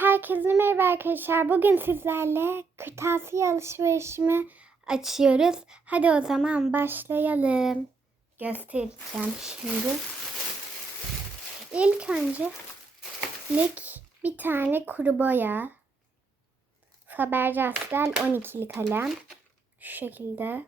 Herkese merhaba arkadaşlar. Bugün sizlerle kırtasiye alışverişimi açıyoruz. Hadi o zaman başlayalım. Göstereceğim şimdi. İlk önce lik bir tane kuru boya. Faber-Castell 12'li kalem. Şu şekilde.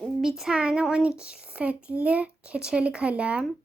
Bir tane 12 setli keçeli kalem.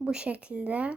Bu şekilde.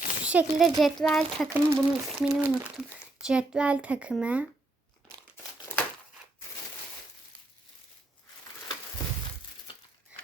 Şu şekilde cetvel takımı. Bunun ismini unuttum. Cetvel takımı.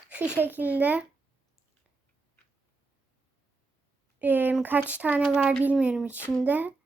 Şu şekilde. Ee, kaç tane var bilmiyorum içinde.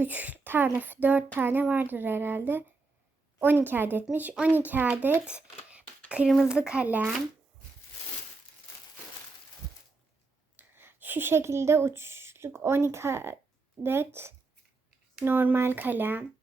3 tane, 4 tane vardır herhalde. 12 adetmiş. 12 adet kırmızı kalem. Şu şekilde uçluk 12 adet normal kalem.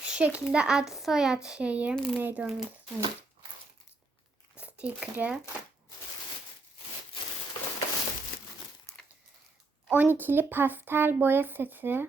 Şu şekilde ad soyad şeyim. Neydi onun ismi? Sticker'ı. 12'li pastel boya seti.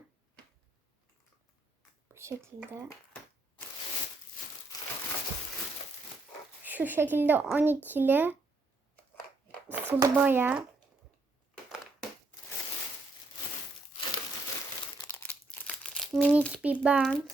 Bu şekilde. Şu şekilde 12'li sulu boya. Minik bir bant.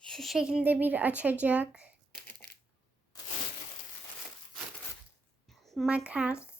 Şu şekilde bir açacak. Makas.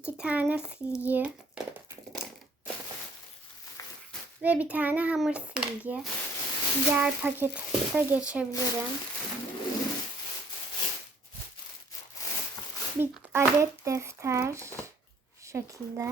İki tane silgi ve bir tane hamur silgi. Diğer pakete geçebilirim. Bir adet defter şekilde.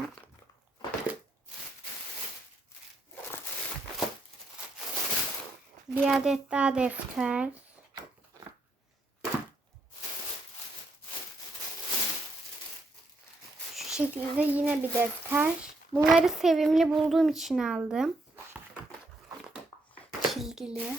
Bir adet daha defter. Şu şekilde yine bir defter. Bunları sevimli bulduğum için aldım. Çizgili.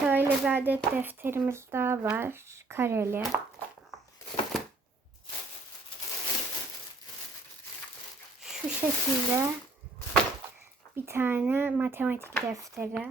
Şöyle bir adet defterimiz daha var. Kareli. Şu şekilde bir tane matematik defteri.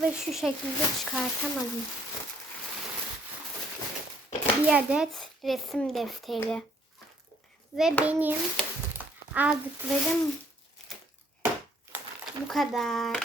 Ve şu şekilde çıkartamadım. Bir adet resim defteri. Ve benim aldıklarım bu kadar.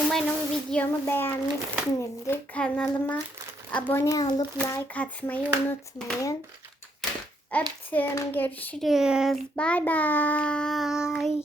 Umarım videomu beğenmişsinizdir. Kanalıma abone olup like atmayı unutmayın. Öptüm. Görüşürüz. Bay bay.